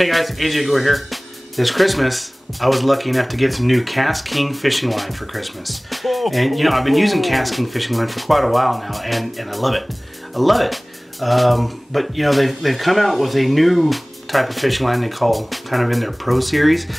Hey guys, AJ Gore here. This Christmas, I was lucky enough to get some new KastKing fishing line for Christmas. And you know, I've been using KastKing fishing line for quite a while now and, and I love it. I love it. Um, but you know, they've, they've come out with a new type of fishing line they call kind of in their Pro Series,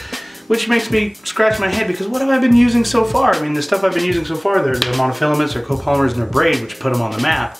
which makes me scratch my head because what have I been using so far? I mean, the stuff I've been using so far, they're, they're monofilaments, they're copolymers, and they're braid, which put them on the map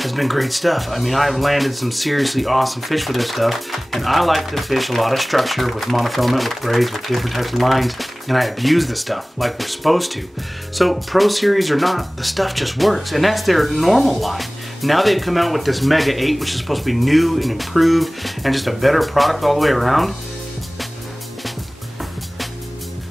has been great stuff. I mean, I've landed some seriously awesome fish with this stuff, and I like to fish a lot of structure with monofilament, with braids, with different types of lines, and I abuse the stuff like we're supposed to. So Pro Series or not, the stuff just works, and that's their normal line. Now they've come out with this Mega 8, which is supposed to be new and improved, and just a better product all the way around.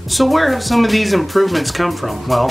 So where have some of these improvements come from? Well,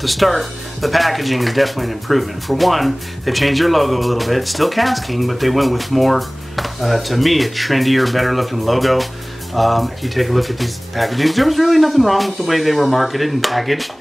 to start, the packaging is definitely an improvement. For one, they changed their logo a little bit. Still KastKing, but they went with more, uh, to me, a trendier, better looking logo. Um, if you take a look at these packaging, there was really nothing wrong with the way they were marketed and packaged.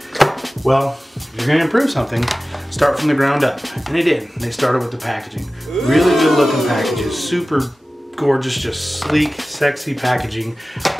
Well, if you're gonna improve something, start from the ground up. And they did. They started with the packaging. Really good looking packages, super gorgeous, just sleek, sexy packaging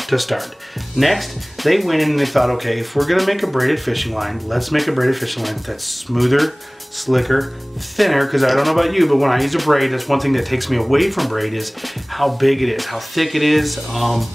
to start. Next, they went in and they thought, okay, if we're gonna make a braided fishing line, let's make a braided fishing line that's smoother, slicker, thinner, because I don't know about you, but when I use a braid, that's one thing that takes me away from braid is how big it is, how thick it is. Um,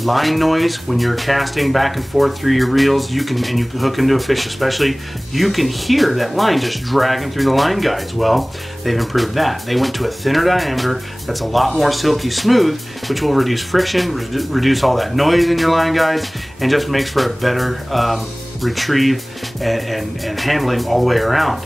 line noise when you're casting back and forth through your reels you can and you can hook into a fish especially you can hear that line just dragging through the line guides. Well they've improved that. They went to a thinner diameter that's a lot more silky smooth which will reduce friction re reduce all that noise in your line guides and just makes for a better um, retrieve and, and, and handling all the way around.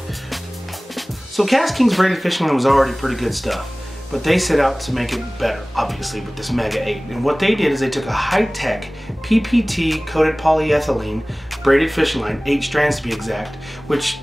So KastKing's braided fishing line was already pretty good stuff but they set out to make it better, obviously, with this Mega 8. And what they did is they took a high-tech PPT coated polyethylene braided fishing line, eight strands to be exact, which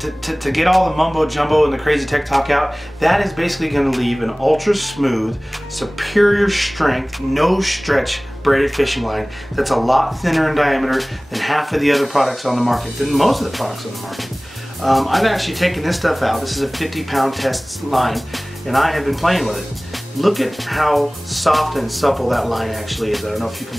to, to, to, get all the mumbo jumbo and the crazy tech talk out, that is basically going to leave an ultra smooth, superior strength, no stretch braided fishing line that's a lot thinner in diameter than half of the other products on the market, than most of the products on the market. Um, I've actually taken this stuff out. This is a 50 pound test line and I have been playing with it. Look at how soft and supple that line actually is. I don't know if you can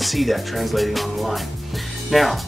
see that translating on the line. Now,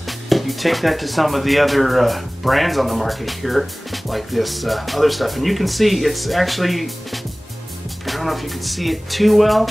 you take that to some of the other uh, brands on the market here, like this uh, other stuff, and you can see it's actually, I don't know if you can see it too well,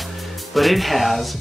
but it has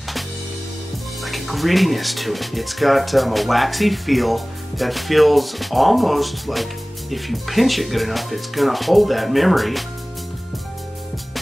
like a grittiness to it. It's got um, a waxy feel that feels almost like if you pinch it good enough, it's gonna hold that memory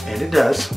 and it does,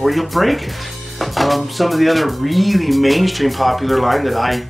or you'll break it. Um, some of the other really mainstream popular line that I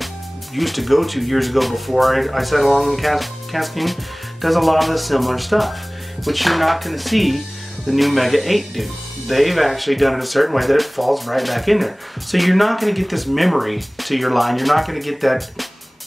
used to go to years ago before I, I along in Cas KastKing does a lot of the similar stuff, which you're not going to see the new Mega 8 do. They've actually done it a certain way that it falls right back in there. So you're not going to get this memory to your line. You're not going to get that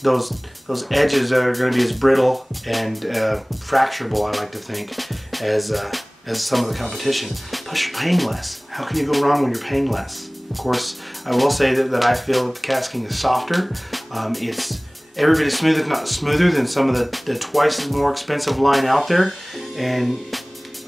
those those edges that are going to be as brittle and uh, fracturable, I like to think, as uh, as some of the competition. Plus you're paying less. How can you go wrong when you're paying less? Of course, I will say that, that I feel that the KastKing is softer. Um, it's every bit smoother, if not smoother, than some of the, the twice as more expensive line out there. And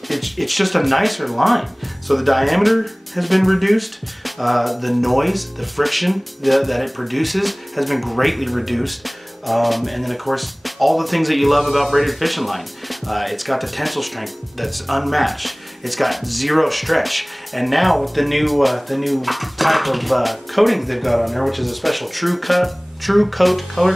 it's, it's just a nicer line. So the diameter has been reduced. Uh, the noise, the friction that, that it produces has been greatly reduced. Um, and then of course, all the things that you love about braided fishing line. Uh, it's got the tensile strength that's unmatched. It's got zero stretch. And now with the new uh, the new type of uh, coating they've got on there, which is a special true cut, true coat color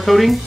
coating,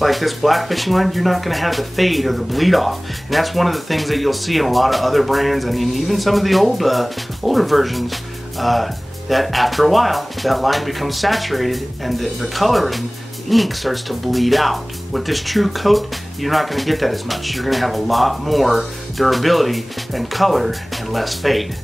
like this black fishing line, you're not gonna have the fade or the bleed off. And that's one of the things that you'll see in a lot of other brands. I mean, even some of the old uh, older versions, uh, that after a while, that line becomes saturated and the, the coloring ink starts to bleed out. With this true coat, you're not gonna get that as much. You're gonna have a lot more durability and color and less fade.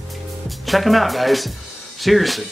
Check them out, guys. Seriously,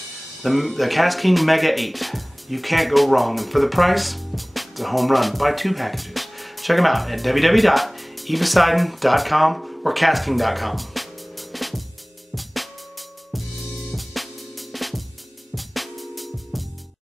the, the KastKing Mega 8. You can't go wrong. And for the price, it's a home run. Buy two packages. Check them out at www.eposeidon.com or kastking.com.